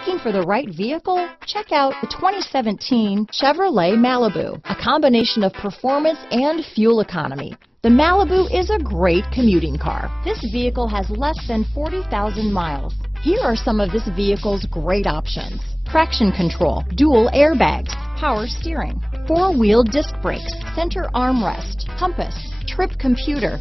Looking for the right vehicle? Check out the 2017 Chevrolet Malibu, a combination of performance and fuel economy. The Malibu is a great commuting car. This vehicle has less than 40,000 miles. Here are some of this vehicle's great options. Traction control, dual airbags, power steering, four-wheel disc brakes, center armrest, compass, trip computer,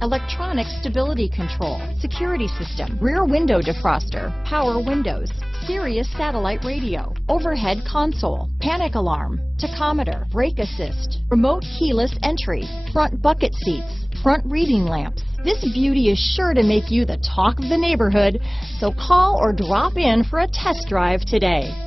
electronic stability control, security system, rear window defroster, power windows, Sirius satellite radio, overhead console, panic alarm, tachometer, brake assist, remote keyless entry, front bucket seats, front reading lamps. This beauty is sure to make you the talk of the neighborhood, so call or drop in for a test drive today.